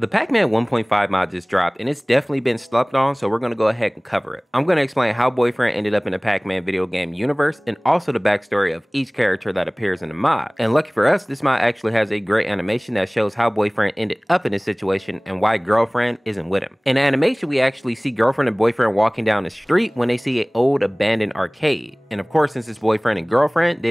The Pac-Man 1.5 mod just dropped and it's definitely been slept on, so we're to go ahead and cover it. I'm to explain how Boyfriend ended up in the Pac-Man video game universe and also the backstory of each character that appears in the mod. And lucky for us, this mod actually has a great animation that shows how Boyfriend ended up in this situation and why Girlfriend isn't with him. In the animation, we actually see Girlfriend and Boyfriend walking down the street when they see an old abandoned arcade. And of course, since it's Boyfriend and Girlfriend, they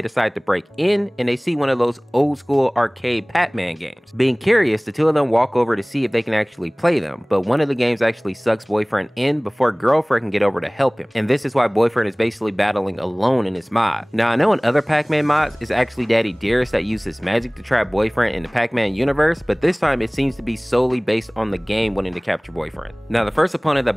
decide to break in and they see one of those old school arcade Pac-Man games. Being curious, the two of them walk over to see if they can actually play them, but one of the games actually sucks Boyfriend in before Girlfriend can get over to help him. And this is why Boyfriend is basically battling alone in his mod. Now I know in other Pac-Man mods, it's actually Daddy Dearest that uses magic to trap Boyfriend in the Pac-Man universe, but this time it seems to be solely based on the game wanting to capture Boyfriend. Now the first opponent that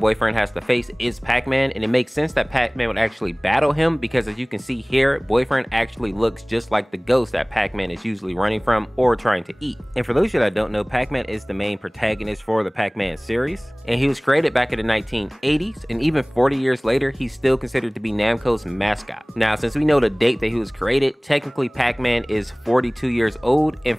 Boyfriend has to face is Pac-Man, and it makes sense that Pac-Man would actually battle him because as you can see here, Boyfriend actually looks just like the ghost that Pac-Man is usually running from or trying to eat. And for those of you that don't know, Pac-Man is the main protagonist for the Pac-Man series, and he was created back in the 1980s, and even 40 years later, he's still considered to be Namco's mascot. Now, since we know the date that he was created, technically Pac-Man is 42 years old, and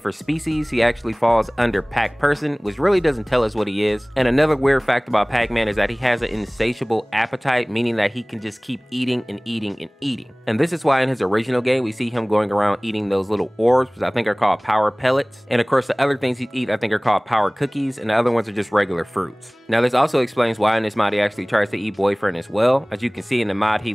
for species, he actually falls under Pac-Person, which really doesn't tell us what he is. And another weird fact about Pac-Man is that he has an insatiable appetite, meaning that he can just keep eating and eating and eating. And this is why in his original game, we see him going around eating those little orbs, which I think are called power pellets. And of course, the other things he eat, I think are called power cookies, and the other ones are just regular fruits. Now this also explains why in this mod he actually tries to eat Boyfriend as well. As you can see in the mod, he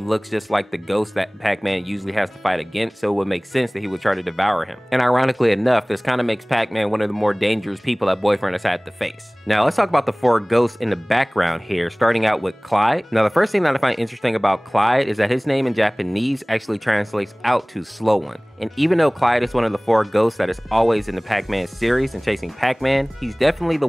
looks just like the ghost that Pac-Man usually has to fight against, so it would make sense that he would try to devour him. And ironically enough, this kind of makes Pac-Man one of the more dangerous people that Boyfriend has had to face. Now let's talk about the four ghosts in the background here, starting out with Clyde. Now the first thing that I find interesting about Clyde is that his name in Japanese actually translates out to slow one. And even though Clyde is one of the four ghosts that is always in the Pac-Man series and chasing Pac-Man, he's definitely the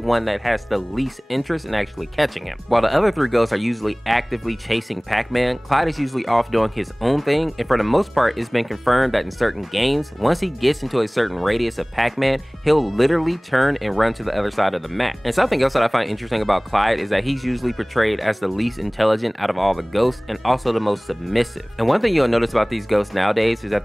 one that has the least interest in actually catching him. While the other three ghosts are usually actively chasing Pac-Man, Clyde is usually off doing his own thing, and for the most part, it's been confirmed that in certain games, once he gets into a certain radius of Pac-Man, he'll literally turn and run to the other side of the map. And something else that I find interesting about Clyde is that he's usually portrayed as the least intelligent out of all the ghosts and also the most submissive. And one thing you'll notice about these ghosts nowadays is that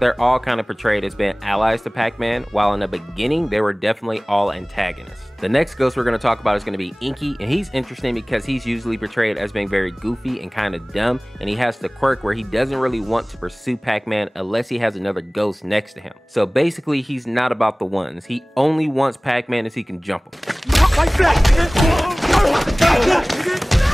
they're all kind of portrayed as being allies to Pac-Man, while in the beginning, they were definitely all antagonists. The next ghost we're going to talk about is going to be Inky, and he's interesting because he's usually portrayed as being very goofy and kind of dumb, and he has the quirk where he doesn't really want to pursue Pac-Man unless he has another ghost next to him. So basically, he's not about the ones. He only wants Pac-Man as he can jump him. Fight back!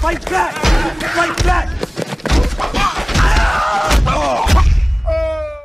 Fight back! Fight back!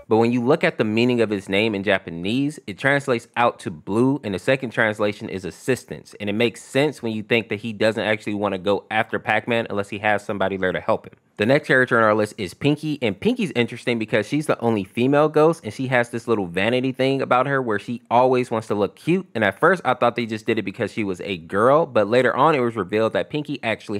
But when you look at the meaning of his name in Japanese, it translates out to blue, and the second translation is assistance. And it makes sense when you think that he doesn't actually want to go after Pac-Man unless he has somebody there to help him. The next character on our list is Pinky, and Pinky's interesting because she's the only female ghost, and she has this little vanity thing about her where she always wants to look cute. And at first, I thought they just did it because she was a girl, but later on, it was revealed that Pinky actually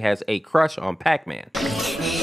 has a crush on Pac-Man. I've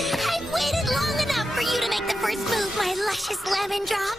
lemon drop.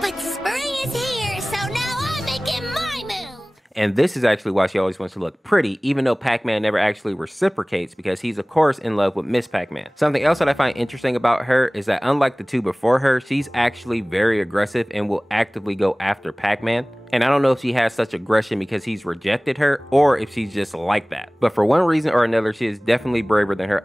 But spring is here, so now I'm making my move. And this is actually why she always wants to look pretty, even though Pac-Man never actually reciprocates because he's of course in love with Miss Pac-Man. Something else that I find interesting about her is that unlike the two before her, she's actually very aggressive and will actively go after Pac-Man. And I don't know if she has such aggression because he's rejected her or if she's just like that. But for one reason or another, she is definitely braver than her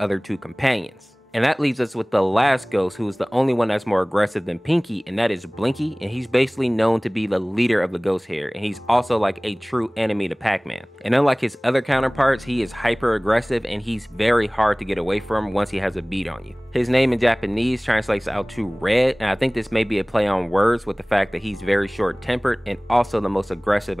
other two companions. And that leaves us with the last ghost, who is the only one that's more aggressive than Pinky, and that is Blinky. And he's basically known to be the leader of the ghost here, and he's also like a true enemy to Pac-Man. And unlike his other counterparts, he is hyper aggressive and he's very hard to get away from once he has a beat on you. His name in Japanese translates out to red, and I think this may be a play on words with the fact that he's very short tempered and also the most aggressive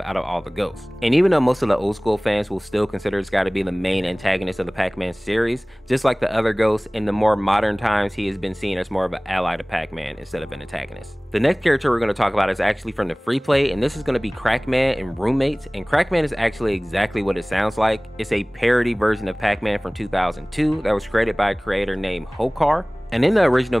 out of all the ghosts. And even though most of the old school fans will still consider this guy to be the main antagonist of the Pac-Man series, just like the other ghosts, in the more modern times, he has been seen as more of an ally to Pac-Man instead of an antagonist. The next character we're going to talk about is actually from the free play, and this is going to be Crackman and Roommates. And Crackman is actually exactly what it sounds like. It's a parody version of Pac-Man from 2002 that was created by a creator named Hokar. And in the original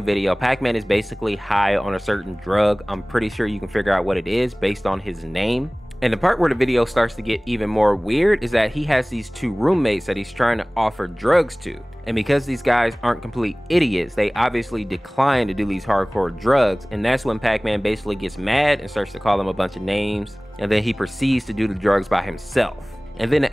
video, Pac-Man is basically high on a certain drug. I'm pretty sure you can figure out what it is based on his name. And the part where the video starts to get even more weird is that he has these two roommates that he's trying to offer drugs to. And because these guys aren't complete idiots, they obviously decline to do these hardcore drugs. And that's when Pac-Man basically gets mad and starts to call them a bunch of names. And then he proceeds to do the drugs by himself. And then the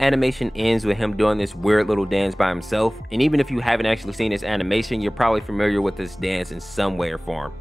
animation ends with him doing this weird little dance by himself. And even if you haven't actually seen this animation, you're probably familiar with this dance in some way or form.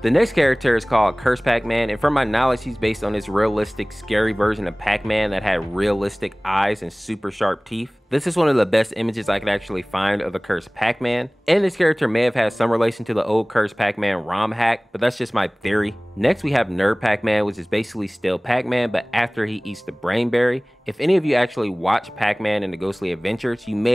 The next character is called Curse Pac-Man, and from my knowledge, he's based on this realistic, scary version of Pac-Man that had realistic eyes and super sharp teeth. This is one of the best images I could actually find of the Cursed Pac-Man, and this character may have had some relation to the old Cursed Pac-Man ROM hack, but that's just my theory. Next we have Nerd Pac-Man, which is basically still Pac-Man, but after he eats the Brain Berry. If any of you actually watch Pac-Man and the Ghostly Adventures, you may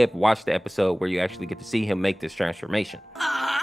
have watched the episode where you actually get to see him make this transformation. Uh,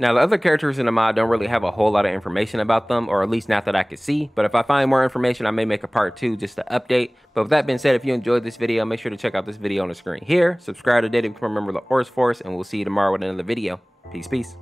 Now the other characters in the mod don't really have a whole lot of information about them, or at least not that I could see, but if I find more information I may make a part 2 just to update. But with that being said, if you enjoyed this video, make sure to check out this video on the screen here, subscribe to Daily become a member of the Horse Force, and we'll see you tomorrow with another video. Peace, peace.